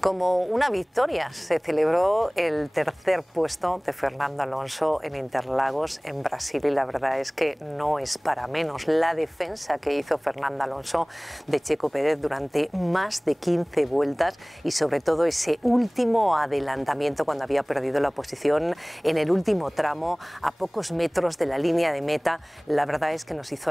Como una victoria. Se celebró el tercer puesto de Fernando Alonso en Interlagos, en Brasil, y la verdad es que no es para menos. La defensa que hizo Fernando Alonso de Checo Pérez durante más de 15 vueltas y sobre todo ese último adelantamiento cuando había perdido la posición en el último tramo a pocos metros de la línea de meta, la verdad es que nos hizo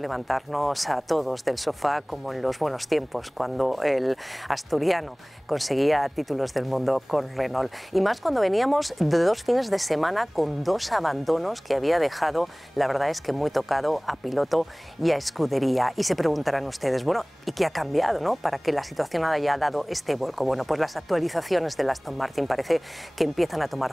levantarnos a todos del sofá como en los buenos tiempos, cuando el asturiano conseguía títulos del mundo con Renault. Y más cuando veníamos de dos fines de semana con dos abandonos que había dejado, la verdad es que muy tocado a piloto y a escudería. Y se preguntarán ustedes, bueno, ¿y qué ha cambiado ¿no? para que la situación haya dado este vuelco? Bueno, pues las actualizaciones de Aston Martin parece que empiezan a tomar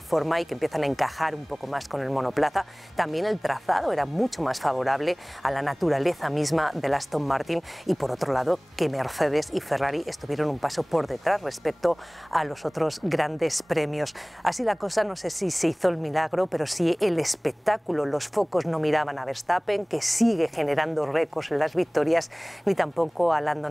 forma y que empiezan a encajar un poco más con el monoplaza. También el trazado era mucho más favorable a la naturaleza misma del Aston Martin y por otro lado que Mercedes y Ferrari estuvieron un paso por detrás respecto a los otros grandes premios. Así la cosa, no sé si se hizo el milagro, pero sí el espectáculo. Los focos no miraban a Verstappen, que sigue generando récords en las victorias, ni tampoco a Lando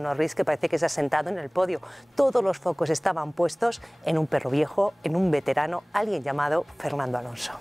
Norris, que parece que se ha sentado en el podio. Todos los focos estaban puestos en un perro viejo, en un veterano, alguien llamado Fernando Alonso.